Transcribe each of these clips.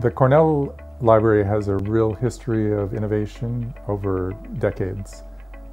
The Cornell Library has a real history of innovation over decades,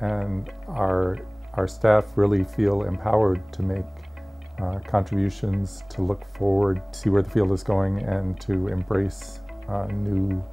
and our, our staff really feel empowered to make uh, contributions, to look forward, see where the field is going, and to embrace uh, new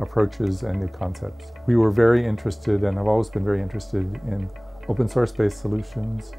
approaches and new concepts. We were very interested and have always been very interested in open source based solutions,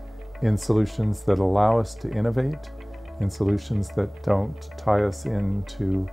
in solutions that allow us to innovate, in solutions that don't tie us into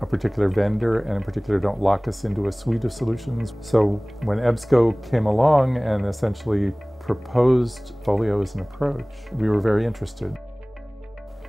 a particular vendor and in particular don't lock us into a suite of solutions. So when EBSCO came along and essentially proposed Folio as an approach, we were very interested.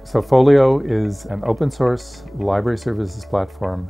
So Folio is an open source library services platform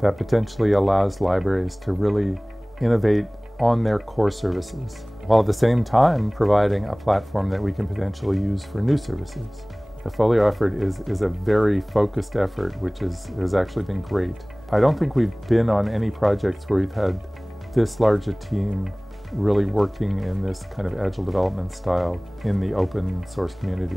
that potentially allows libraries to really innovate on their core services, while at the same time providing a platform that we can potentially use for new services. The Folio effort is, is a very focused effort, which is, has actually been great. I don't think we've been on any projects where we've had this large a team really working in this kind of agile development style in the open source community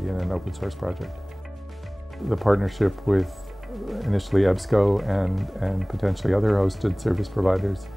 in an open source project. The partnership with initially EBSCO and, and potentially other hosted service providers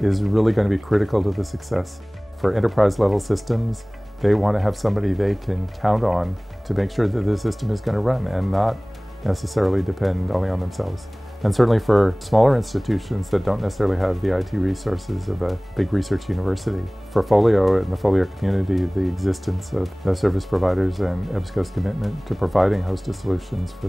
is really going to be critical to the success. For enterprise level systems, they want to have somebody they can count on to make sure that the system is going to run and not necessarily depend only on themselves. And certainly for smaller institutions that don't necessarily have the IT resources of a big research university. For Folio and the Folio community, the existence of the service providers and EBSCO's commitment to providing hosted solutions for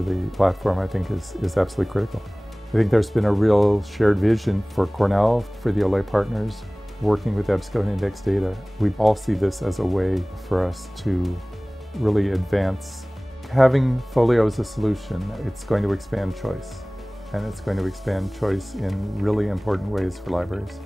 the platform I think is, is absolutely critical. I think there's been a real shared vision for Cornell, for the OLE partners, working with EBSCO and Index Data. We all see this as a way for us to really advance. Having Folio as a solution, it's going to expand choice. And it's going to expand choice in really important ways for libraries.